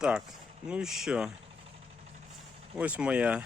Так, ну що, ось моя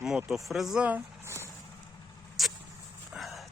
мотофреза.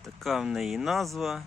Така в неї назва.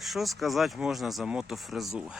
Що сказати можна за мотофрезу?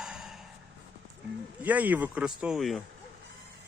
Я її використовую,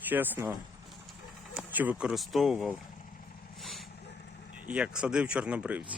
чесно, чи використовував, як садив чорнобривці.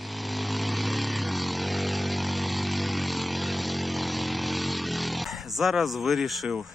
Зараз вирішив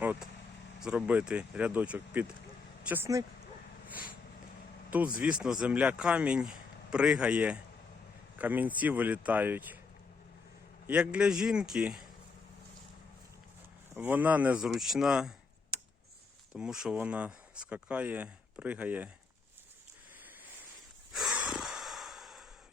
от зробити рядочок під часник. Тут, звісно, земля камінь пригає, камінці вилітають. Як для жінки, вона незручна, тому що вона скакає, пригає.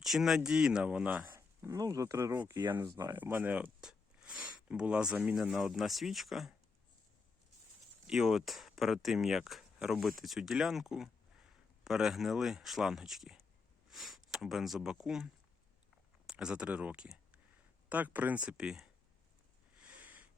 Чи надійна вона? Ну, за три роки я не знаю. У мене от була замінена одна свічка. І от перед тим як робити цю ділянку, перегнили шлангочки в бензобаку за три роки. Так, в принципі,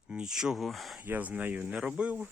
нічого я з нею не робив.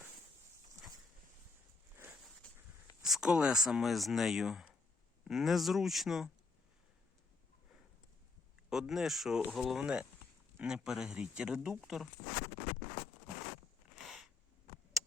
З колесами з нею незручно. Одне, що головне не перегріти редуктор.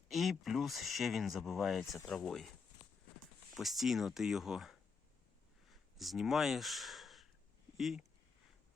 І плюс ще він забивається травою. Постійно ти його знімаєш і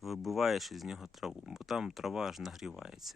вибиваєш із нього траву, бо там трава аж нагрівається.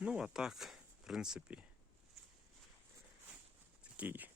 Ну, а так, в принципі, такий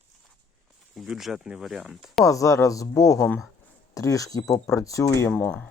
бюджетний варіант. Ну, а зараз з Богом трішки попрацюємо.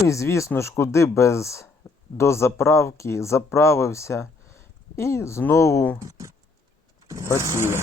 Ну і звісно ж, куди без дозаправки заправився і знову працює.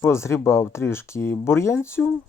Позгрібав трішки бур'янцю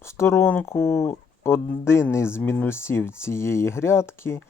в сторонку. Один із мінусів цієї грядки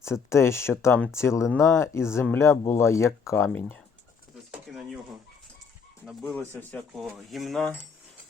це те, що там цілина і земля була як камінь. Скільки на нього набилося всякого гімна.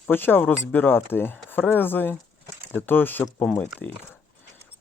Почав розбирати фрези для того, щоб помити їх.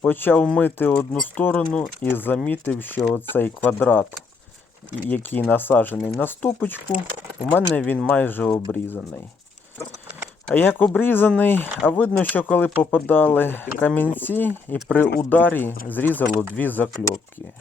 Почав мити одну сторону і замітив, що оцей квадрат, який насаджений на ступочку, у мене він майже обрізаний. А як обрізаний, а видно, що коли попадали камінці і при ударі зрізало дві закльопки.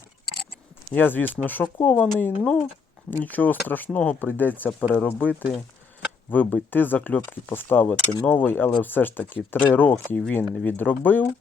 Я, звісно, шокований, ну нічого страшного, прийдеться переробити вибити закльопки, поставити новий, але все ж таки 3 роки він відробив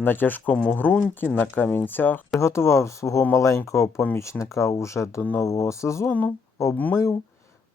на тяжкому ґрунті, на камінцях. Приготував свого маленького помічника уже до нового сезону, обмив,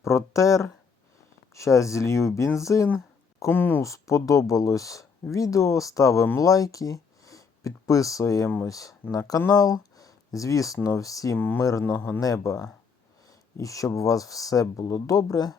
протер. Зараз зілью бензин. Кому сподобалось відео, ставимо лайки, підписуємось на канал. Звісно, всім мирного неба і щоб у вас все було добре.